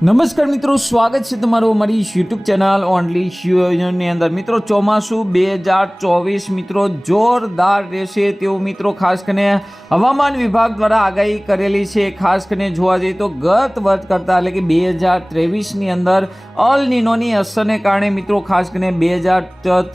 નમસ્કાર મિત્રો, સ્વાગત છે તમારું અમારી યુટ્યુબ ચેનલ ઓનલી શ્યુની અંદર. મિત્રો, ચોમાસું બે હજાર ચોવીસ મિત્રો જોરદાર રહેશે તેવું મિત્રો ખાસ કરીને હવામાન વિભાગ દ્વારા આગાહી કરેલી છે. ખાસ કરીને જોવા જઈએ તો ગત વર્ષ કરતાં, એટલે કે બે હજાર ત્રેવીસની અંદર અલ નિનોની અસરને કારણે મિત્રો ખાસ કરીને બે હજાર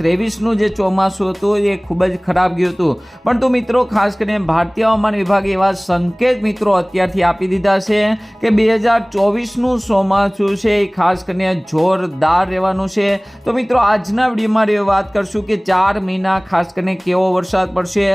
ત્રેવીસનું જે ચોમાસું હતું એ ખૂબ જ ખરાબ ગયું હતું. પણ તો મિત્રો, ખાસ કરીને ભારતીય હવામાન વિભાગે એવા સંકેત મિત્રો અત્યારથી આપી દીધા છે કે બે હજાર ચોવીસનું ચોમાસું છે એ ખાસ કરીને જોરદાર રહેવાનું છે. તો મિત્રો, આજના વિડીયોમાં વાત કરશું કે ચાર મહિના, ખાસ કરીને કેવો વરસાદ પડશે,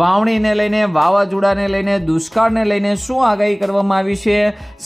વાવણીને લઈને, વાવાઝોડાને લઈને, દુષ્કાળને લઈને શું આગાહી કરવામાં આવી છે.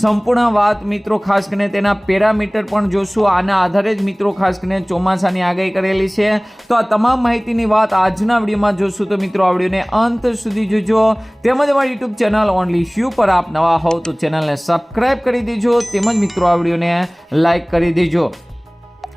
સંપૂર્ણ વાત મિત્રો, ખાસ કરીને તેના પેરામીટર પણ જોશું. આના આધારે જ મિત્રો, ખાસ કરીને ચોમાસાની આગાહી કરેલી છે. તો આ તમામ માહિતીની વાત આજના વિડીયોમાં જોશું. તો મિત્રો, આ વિડીયોને અંત સુધી જોજો. તેમજ અમારી યુટ્યુબ ચેનલ ઓનલી શ્યુ પર આપ નવા હોવ તો ચેનલને સબસ્ક્રાઇબ કરી દેજો. તેમજ મિત્રો આ વિડીયોને લાઇક કરી દેજો.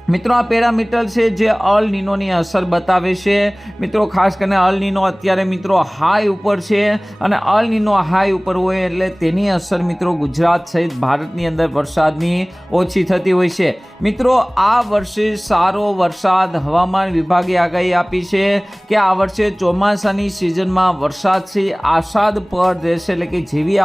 મિત્રો, આ પેરામીટર છે જે અલ નીનોની અસર બતાવે છે. મિત્રો, ખાસ કરીને અલ નીનો અત્યારે મિત્રો હાઈ ઉપર છે અને અલ નીનો હાઈ ઉપર હોય એટલે તેની અસર મિત્રો ગુજરાત સહિત ભારતની અંદર વરસાદની ઓછી થતી હોય છે. મિત્રો, આ વર્ષે સારો વરસાદ હવામાન વિભાગે આગાહી આપી છે કે આ વર્ષે ચોમાસાની સિઝનમાં વરસાદ છે આસાદ પર રહેશે, એટલે કે જેવી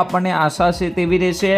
આપણને આશા છે તેવી રહેશે.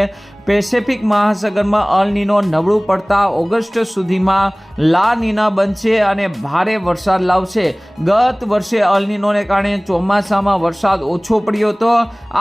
પેસિફિક મહાસાગરમાં અલ નીનો નબળું પડતા ઓગસ્ટ સુધીમાં લા નીના બનશે અને ભારે વરસાદ લાવશે. ગત વર્ષે અલનીનોને કારણે ચોમાસામાં વરસાદ ઓછો પડ્યો હતો.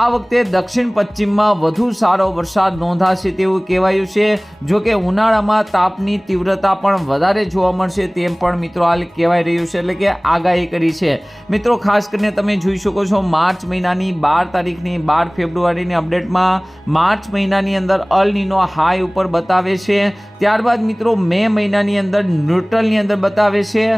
આ વખતે દક્ષિણ પશ્ચિમમાં વધુ સારો વરસાદ નોંધાશે તેવું કહેવાયું છે. જોકે ઉનાળામાં તાપની તીવ્રતા પણ વધારે જોવા મળશે તેમ પણ મિત્રો હાલ કહેવાઈ રહ્યું છે એટલે કે આગાહી કરી છે. મિત્રો, ખાસ કરીને તમે જોઈ શકો છો માર્ચ મહિનાની બાર તારીખની, બાર ફેબ્રુઆરીની અપડેટમાં માર્ચ મહિનાની અંદર અલ હાઈ ઉપર બતાવે છે. ત્યારબાદ મિત્રો, મે મહિનાની અંદર ન્યુટ્રલની અંદર બતાવે છે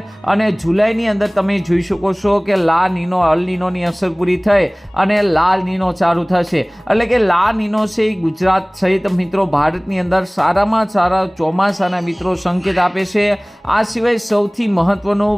અને જુલાઈની અંદર તમે જોઈ શકો છો કે લા નીનો, અલ નીનોની અસર પૂરી થઈ અને લાલ નીનો ચાલુ થશે. એટલે કે લા નીનો છે એ ગુજરાત સહિત મિત્રો ભારતની અંદર સારામાં સારા ચોમાસાના મિત્રો સંકેત આપે છે. આ સિવાય સૌથી મહત્ત્વનો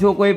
જો કોઈ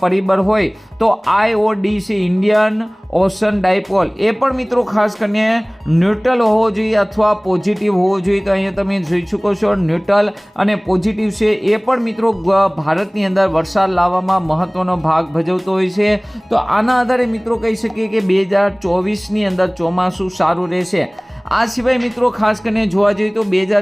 પરિબળ હોય તો આઈઓડીસી ઇન્ડિયન ઓશન ડાયપોલ. એ પણ મિત્રો ખાસ કરીને ન્યુટ્રલ હોવો જોઈએ અથવા પોઝિટિવ હોવો જોઈએ. તો અહીંયા તમે જોઈ શકો છો ન્યુટ્રલ અને પોઝિટિવ છે. એ પણ મિત્રો ભારતની અંદર વરસાદ લાવવામાં મહત્વનો ભાગ ભજવતો હોય છે. તો આના આધારે મિત્રો કહી શકીએ કે બે હજાર ચોવીસની અંદર ચોમાસું સારું રહેશે. આ સિવાય મિત્રો ખાસ કરીને જોવા જઈએ તો બે હજાર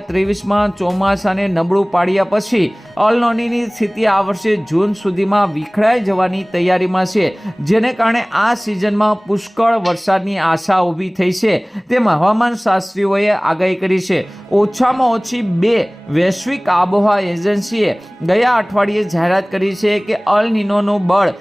ત્રેવીસમાં ચોમાસાને નબળું પાડ્યા પછી અલનોનીની સ્થિતિ આ વર્ષે જૂન સુધીમાં વિખરાઈ જવાની તૈયારીમાં છે, જેને કારણે આ સિઝનમાં પુષ્કળ વરસાદની આશા ઊભી થઈ છે. તેમ હવામાન શાસ્ત્રીઓએ આગાહી કરી છે. ઓછામાં ઓછી બે વૈશ્વિક આબોહવા એજન્સીએ ગયા અઠવાડિયે જાહેરાત કરી છે કે અલ નિનોનું બળ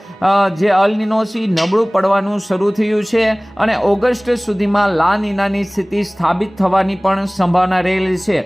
જે અલ નીનોથી નબળું પડવાનું શરૂ થયું છે અને ઓગસ્ટ સુધીમાં લા નિનાની સ્થિતિ સ્થાપિત થવાની પણ સંભાવના રહેલી છે.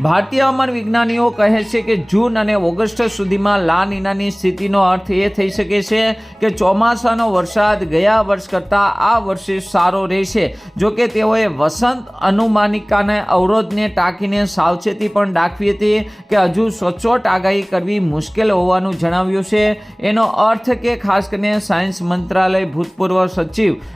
ભારતીય હવામાન વિજ્ઞાનીઓ કહે છે કે જૂન અને ઓગસ્ટ સુધીમાં લા નીનાની સ્થિતિનો અર્થ એ થઈ શકે છે કે ચોમાસાનો વરસાદ ગયા વર્ષ કરતાં આ વર્ષે સારો રહેશે. જો કે તેઓએ વસંત અનુમાનિકાને અવરોધને ટાંકીને સાવચેતી પણ દાખવી હતી કે હજુ સચોટ આગાહી કરવી મુશ્કેલ હોવાનું જણાવ્યું છે. એનો અર્થ કે ખાસ કરીને સાયન્સ મંત્રાલય ભૂતપૂર્વ સચિવ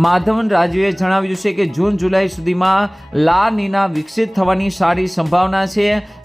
માધવન રાજુએ જણાવ્યું છે કે જૂન જુલાઈ સુધીમાં લા નીના વિકસિત થવાની સારી સંભાવના છે.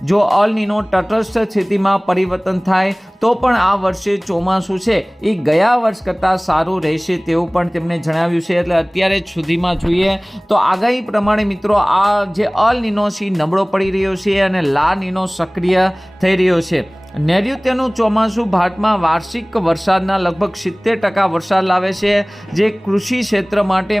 જો અલનીનો તટસ્થ સ્થિતિમાં પરિવર્તન થાય, તો પણ આ વર્ષે ચોમાસું છે. એ ગયા વર્ષ કરતાં સારું રહેશે તેવું પણ તેમણે જણાવ્યું છે. એટલે અત્યારે સુધીમાં જોઈએ તો આગાહી પ્રમાણે મિત્રો, આ જે અલ નીનો સી નબળો પડી રહ્યો છે અને લા નીનો સક્રિય થઈ રહ્યો છે. નૈઋત્યનું ચોમાસું ભારતમાં વાર્ષિક વરસાદના લગભગ સિત્તેર ટકા વરસાદ લાવે છે, જે કૃષિ ક્ષેત્ર માટે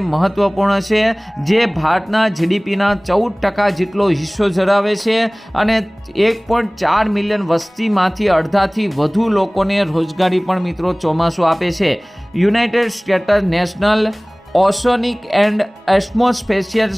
મહત્વપૂર્ણ છે, જે ભારતના જીડીપીના ચૌદ ટકા જેટલો હિસ્સો ધરાવે છે અને એક પોઈન્ટ ચાર મિલિયન વસ્તીમાંથી અડધાથી વધુ લોકોને રોજગારી પણ મિત્રો ચોમાસું આપે છે. United States national oceanic and atmospheric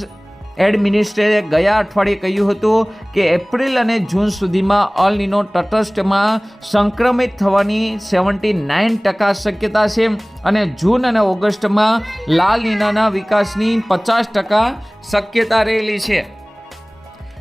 administration ગયા અઠવાડિયે કહ્યું હતું કે એપ્રિલ અને જૂન સુધીમાં અલ નિનો તટસ્થમાં સંક્રમિત થવાની સેવન્ટી નાઇન ટકા શક્યતા છે અને જૂન અને ઓગસ્ટમાં લાલ નીનાના વિકાસની પચાસ ટકા શક્યતા રહેલી છે.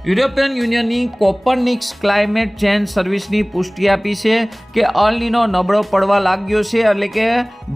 યુરોપિયન યુનિયનની કોપરનિક્સ ક્લાઇમેટ ચેન્જ સર્વિસની પુષ્ટિ આપી છે કે અલ નીનો નબળો પડવા લાગ્યો છે, એટલે કે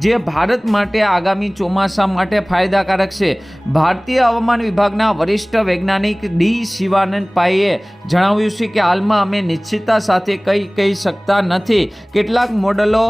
જે ભારત માટે આગામી ચોમાસા માટે ફાયદાકારક છે. ભારતીય હવામાન વિભાગના વરિષ્ઠ વૈજ્ઞાનિક ડી શિવાનંદ પાઈએ જણાવ્યું છે કે હાલમાં અમે નિશ્ચિતતા સાથે કંઈ કહી શકતા નથી. કેટલાક મોડલો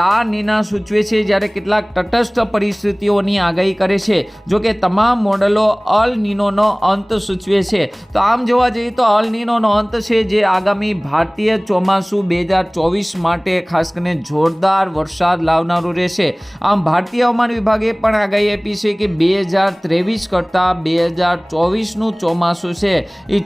લા નીના સૂચવે છે, જ્યારે કેટલાક તટસ્થ પરિસ્થિતિઓની આગાહી કરે છે. જો કે તમામ મોડલો અલ નીનોનો અંત સૂચવે છે. તો આમ જોવા જઈએ તો અલ નીનોનો અંત છે જે આગામી ભારતીય ચોમાસું બે હજાર ચોવીસ માટે ખાસ કરીને જોરદાર વરસાદ લાવનારું રહેશે. આમ ભારતીય હવામાન વિભાગે પણ આગાહી આપી છે કે બે હજાર ત્રેવીસ કરતાં બે હજાર ચોવીસનું ચોમાસું છે. એ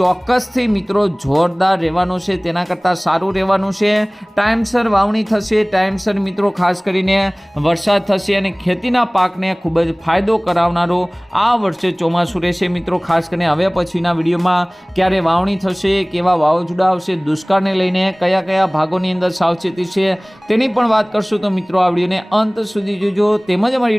ચોક્કસથી મિત્રો જોરદાર રહેવાનું છે, તેના કરતાં સારું રહેવાનું છે. ટાઈમસર વાવણી થશે, ટાઈમસર મિત્રો ખાસ કરીને વરસાદ થશે અને ખેતીના પાકને ખૂબ જ ફાયદો કરાવનારો આ વર્ષે ચોમાસું રહેશે મિત્રો ખાસ કરીને હવે પછીના વિડીયોમાં. ક્યારે વાવણી થશે, કેવા વાવાઝોડા આવશે દુષ્કાળને લઈને કયા કયા ભાગોની અંદર સાવચેતી છે, તેની પણ વાત કરશું. તો મિત્રો, આ વિડીયોને અંત સુધી જોજો. તેમજ અમારી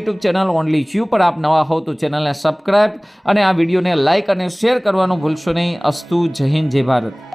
યુટ્યુબ ચેનલ ઓનલી જ્યુ પર આપ નવા હો તો ચેનલને સબસ્ક્રાઈબ અને આ વિડીયોને લાઇક અને શેર કરવાનું ભૂલશો નહીં. અસ્તુ જય હિન્દ, જય ભારત.